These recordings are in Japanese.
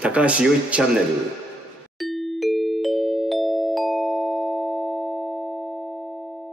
高橋洋一チャンネル。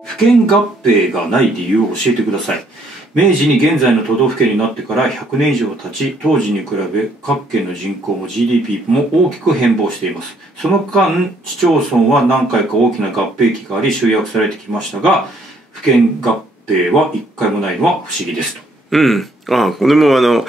府県合併がない理由を教えてください。明治に現在の都道府県になってから100年以上経ち当時に比べ各県の人口も GDP も大きく変貌しています。その間市町村は何回か大きな合併期があり集約されてきましたが府県合併は一回もないのは不思議ですと。うん。あこれもあの、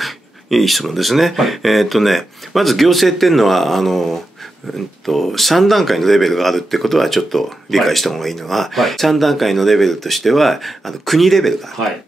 いい質問ですね。はい。えーっとね、まず行政っていうのは、あの、うんと3段階のレベルがあるってことはちょっと理解した方がいいのは、はい。はい。3段階のレベルとしてはあの国レベルがある、はい。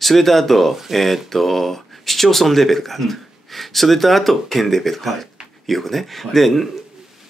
それとあと,、えーっと市町村レベルがある、うん。それとあと県レベルがある、はい。いうね、はい。で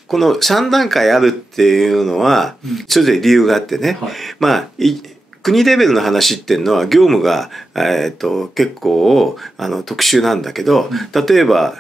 この3段階あるっていうのは、それぞれ理由があってね、はい。まあい国レベルの話っていうのは業務が、えー、と結構あの特殊なんだけど、例えば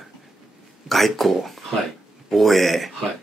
外交はい。防衛はい。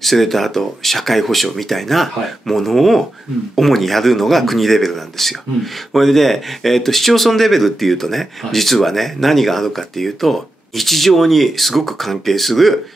それとあと社会保障みたいなはい。ものをうん。主にやるのが国レベルなんですよ。うん。これで、えー、と市町村レベルっていうとね、はい。実はね何があるかっていうと日常にすごく関係する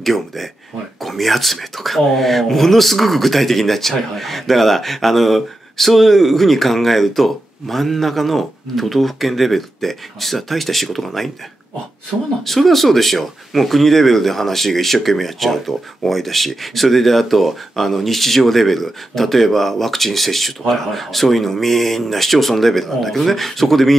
業務で、はい。ゴミ集めとかものすごく具体的になっちゃう。だからあのそういうふうに考えると真ん中の都道府県レベルって実は大した仕事がないんだよ。あそうなんそれはそうでしょ。う。もう国レベルで話が一生懸命やっちゃうと終わりだし、それであと、あの、日常レベル、例えばワクチン接種とかはいはいはい、そういうのみんな市町村レベルなんだけどね。あそこでみ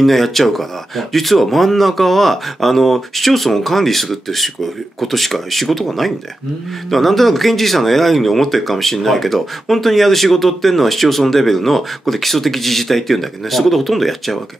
んなやっちゃうからはい、実は真ん中は、あの、市町村を管理するっていうことしか仕事がないんだよ。だからなんとなく県知事さんが偉いように思ってるかもしれないけど、本当にやる仕事っていうのは市町村レベルの、これ基礎的自治体っていうんだけどね、そこでほとんどやっちゃうわけ。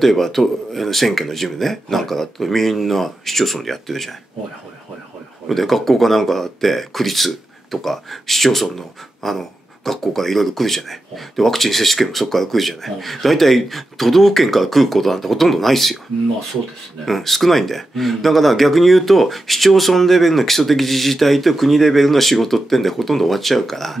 例えばと選挙の事務ね、なんかだとみんな市町村でやってるじゃない。はいはいはいはいはい。で学校かなんかだって区立とか市町村のあの学校からいろいろ来るじゃない。でワクチン接種券もそこから来るじゃない。はい。大体都道府県から来ることなんてほとんどないですよ。まあそうですね、うん、少ないんだよ、ん。だから逆に言うと市町村レベルの基礎的自治体と国レベルの仕事ってんでほとんど終わっちゃうから、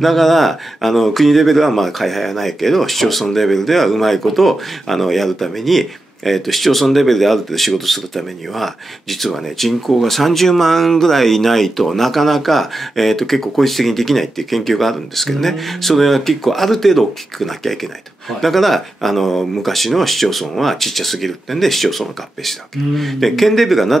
だからあの国レベルはまあ開廃はないけど市町村レベルではうまいことあのやるためにえー、と市町村レベルである程度仕事するためには実はね人口が30万ぐらいいないとなかなか、えー、と結構効率的にできないっていう研究があるんですけどね。それは結構ある程度大きくなきゃいけないと、はい。だからあの昔の市町村はちっちゃすぎるってんで市町村が合併したわけん。で県レベルがな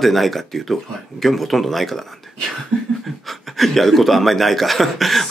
ぜないかっていうと、はい。業務ほとんどないからなんで やることはあんまりないから。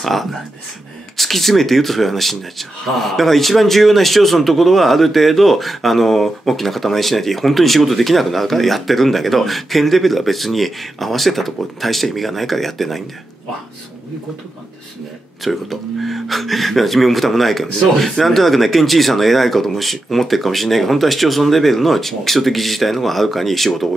あなんですね突き詰めて言うとそういう話になっちゃう。はあだから一番重要な市町村のところはある程度あの大きな塊にしないと本当に仕事できなくなるからやってるんだけど、県レベルは別に合わせたところに大した意味がないからやってないんだよ。あそういうことなんですね。そういうこと。だから身も蓋もないけどね。そうですね。なんとなくね県知事さんの偉いこともし思ってるかもしれないけど本当は市町村レベルの基礎的自治体の方がはるかに仕事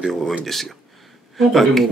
量が多いんですよ。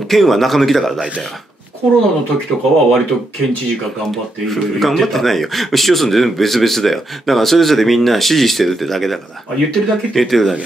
県は中抜きだから大体は。コロナの時とかは割と県知事が頑張っていろいろ言ってた 頑張ってないよ。市町村で全部別々だよ。だからそれぞれみんな支持してるってだけだから。あ言ってるだけ言ってるだけ。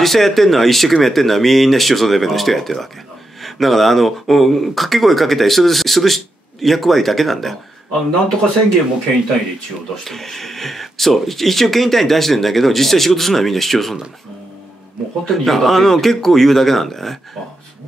実際やってるのは一生懸命やってるのはみんな市町村レベルの人がやってるわけ。だからあの、うん掛け声かけたりするする役割だけなんだよ。あのなんとか宣言も県単位で一応出してますそう。一応県単位に出してるんだけど、実際仕事するのはみんな市町村なの。もう本当にあの、結構言うだけなんだよね。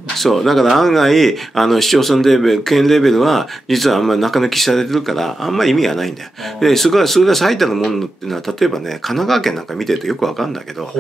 あそう。だから案外、あの、市町村レベル、県レベルは、実はあんまり中抜きされてるから、あんまり意味がないんだよ。で、それが、それが最たるものっていうのは、例えばね、神奈川県なんか見てるとよくわかるんだけど、はい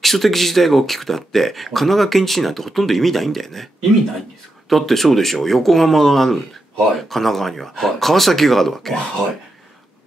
基礎的自治体が大きくたって、神奈川県知事なんてほとんど意味ないんだよね。意味ないんですか？だってそうでしょう。横浜があるんだよはい神奈川には、はい川崎があるわけ。はい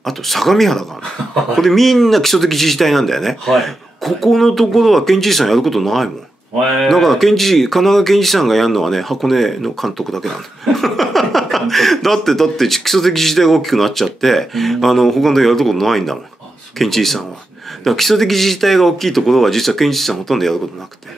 あと相模原がある。これみんな基礎的自治体なんだよね。はいここのところは県知事さんやることないもん。はいだから県知事、神奈川県知事さんがやるのはね、箱根の監督だけなんだ。だって、だって基礎的自治体が大きくなっちゃって、あの、他のやるところないんだもん。県知事さんは。だから基礎的自治体が大きいところは実は県知事さんほとんどやることなくて。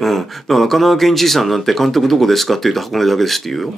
うん。だから神奈川県知事さんなんて監督どこですかって言うと箱根だけですって言うよ。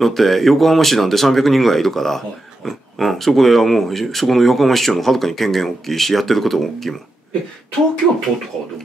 だって横浜市なんて300人ぐらいいるから、はいうん、うん、そこではもうそこの横浜市長のはるかに権限大きいしやってることも大きいもん。え東京都とかはどう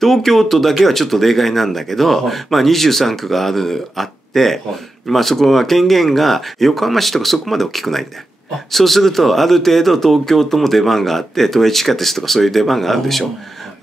東京都だけはちょっと例外なんだけど、はい。まあ23区があるあって、はい。まあそこは権限が横浜市とかそこまで大きくないんだよ。あ。そうするとある程度東京都も出番があって都営地下鉄とかそういう出番があるでしょ。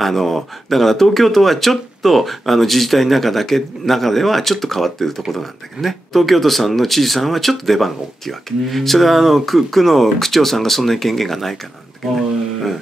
あのだから東京都はちょっとあの自治体の中だけ中ではちょっと変わってるところなんだけどね。東京都さんの知事さんはちょっと出番が大きいわけ。それはあの区区の区長さんがそんなに権限がないからなんだけどね、うん、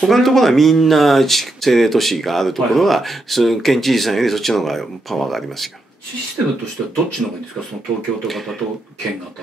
他のところはみんな政令都市があるところは、その県知事さんよりそっちの方がパワーがありますよ。システムとしてはどっちの方がいいんですか？その東京都型と県型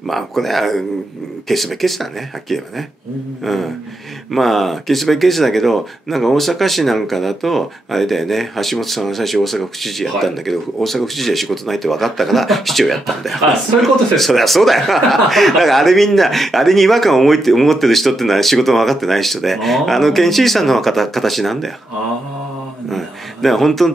まあこれはうんケースバイケースだねはっきり言えばね。のうん、まあケースバイケースだけどなんか大阪市なんかだとあれだよね橋本さんは最初大阪府知事やったんだけど、大阪府知事は仕事ないって分かったから 市長やったんだよ。あそういうことですそりゃそうだよ。だからあれみんな、あれに違和感を思いって思ってる人ってのは仕事も分かってない人で、あの県知事さんの方形なんだよ。ああ、うん、だから本当の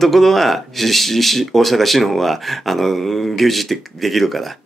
ところはししし大阪市の方はあの牛耳ってできるから。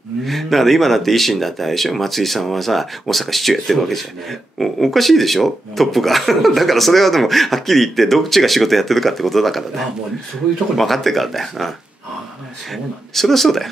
だから今だって維新だったでしょ？松井さんはさ大阪市長やってるわけじゃん、ね。おおかしいでしょ？トップが。だからそれはでもはっきり言ってどっちが仕事やってるかってことだからね。あもうそういうところ分かってるからだよ、うん、ああそうなんでそれはそうだよ。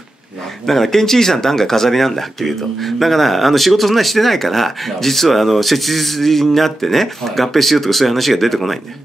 だから県知事さんって案外飾りなんだはっきり言うと。だからあの仕事そんなにしてないから実はあの設立になってね、はい。合併しようとかそういう話が出てこないんだよ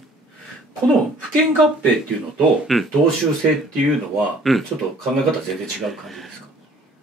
この府県合併っていうのとうん。同州制っていうのは、うん。ちょっと考え方全然違う感じですか？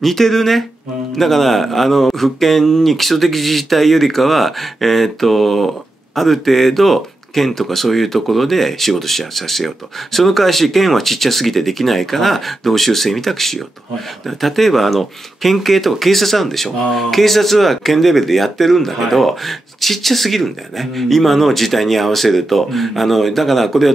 似てるね。うん。だからあの復権に基礎的自治体よりかはえっ、とある程度県とかそういうところで仕事しさせようと。その代わし県はちっちゃすぎてできないから、はい。同州制みたくしようと。例えばあの県警とか警察あるんでしょ？警察は県レベルでやってるんだけど、はちっちゃすぎるんだよね、うん。今の時代に合わせると、うん。あのだからこれは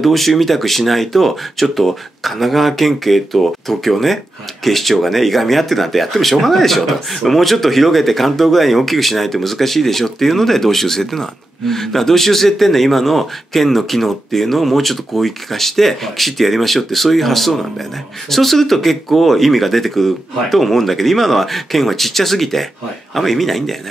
同州みたくしないとちょっと神奈川県警と東京ね、はい。警視庁がねいがみ合ってるなんてやってもしょうがないでしょと。もうちょっと広げて関東ぐらいに大きくしないと難しいでしょっていうので同州制っていうのはあるだから同州制っていうのは今の県の機能っていうのをもうちょっと広域化してはい。きちっとやりましょうってそういう発想なんだよね。そう。すると結構意味が出てくはいると思うんだけど今のは県はちっちゃすぎてはい。あんまり意味ないんだよね。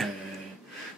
え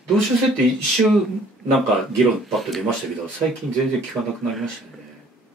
ー。同州制って一瞬なんか議論パッと出ましたけど最近全然聞かなくなりましたよね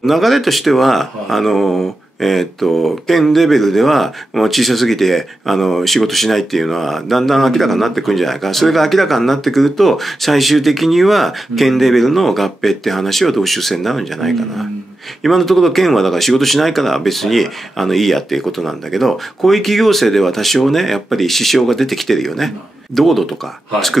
流れとしては、はい。あのえーっと県レベルではもう小さすぎてあの仕事しないっていうのはだんだん明らかになってくるんじゃないか、それが明らかになってくると最終的には県レベルの合併って話は同州制になるんじゃないかな。うん今のところ県はだから仕事しないから別にあのいいやっていうことなんだけど広域行政では多少ねやっぱり支障が出てきてるよね。道路とかはい。作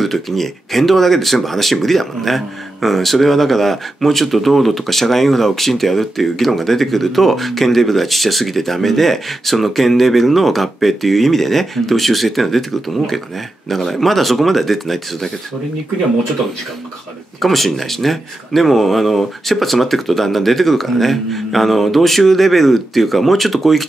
るときに県道だけで全部話無理だもんね。うん、それはだからもうちょっと道路とか社会インフラをきちんとやるっていう議論が出てくると県レベルはちっちゃすぎてダメでその県レベルの合併っていう意味でね同州制っていうのは出てくると思うけどね。だからまだそこまでは出てないってそれだけで。それに行くにはもうちょっとの時間がかかるかもしれないしね。でもあの切羽詰まっていくとだんだん出てくるからね。うんあの同州レベルっていうかもうちょっと広域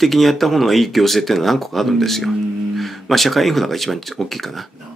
的にやった方がいい行政っていうのは何個かあるんですよ。う。んまあ社会インフラが一番大きいかな。だ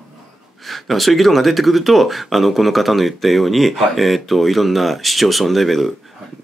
からそういう議論が出てくるとあのこの方の言ったように、はい。えー、といろんな市町村レベル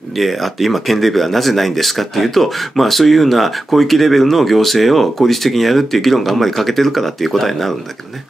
であって今県レベルはなぜないんですかっていうと、まあそういうような広域レベルの行政を効率的にやるっていう議論があんまり欠けてるからっていう答えになるんだけどね。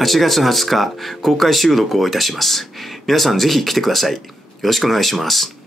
8月20日公開収録をいたします。皆さんぜひ来てください。よろしくお願いします。